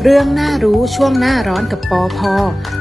เรื่องน่ารู้ช่วงหน้าร้อนกับปอพอ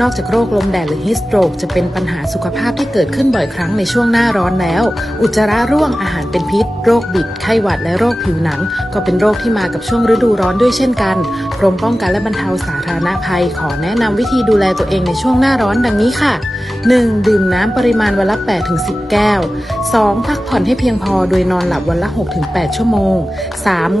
นอกจากโรคลมแดดหรือฮิสโตรกจะเป็นปัญหาสุขภาพที่เกิดขึ้นบ่อยครั้งในช่วงหน้าร้อนแล้ว อุจจาระร่วงอาหารเป็นพิษ โรคบิด ไข้หวัดและโรคผิวหนัง ก็เป็นโรคที่มากับช่วงฤดูร้อนด้วยเช่นกันกรมป้องกันและบรรเทาสาธารณภัย ขอแนะนำวิธีดูแลตัวเองในช่วงหน้าร้อนดังนี้ค่ะ 1. ดื่มน้ำปริมาณวันละ8-10 แก้ว 2. พักผ่อนให้เพียงพอโดยนอนหลับวันละ 6-8 ชั่วโมง 3.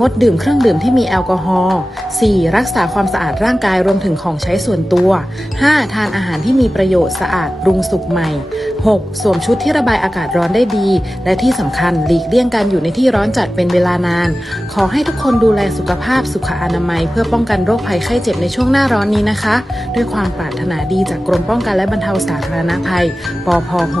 งดดื่มเครื่องดื่มที่มีแอลกอฮอล์ 4. รักษาความสะอาดร่างกายรวมถึงของใช้ส่วนตัว 5. ทานอาหารที่มีประโยชน์สะอาดปรุงสุกใหม่ 6. สวมชุดที่ระบายอากาศร้อนได้ดี และที่สำคัญหลีกเลี่ยงการอยู่ในที่ร้อนจัดเป็นเวลานาน ขอให้ทุกคนดูแลสุขภาพสุขอนามัย เพื่อป้องกันโรคภัยไข้เจ็บในช่วงหน้าร้อนนี้นะคะ ด้วยความปรารถนาดีจากกรมป้องกันและบรรเทาสาธารณภัย ปอพห่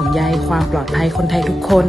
วงใยความปลอดภัยคนไทยทุกคน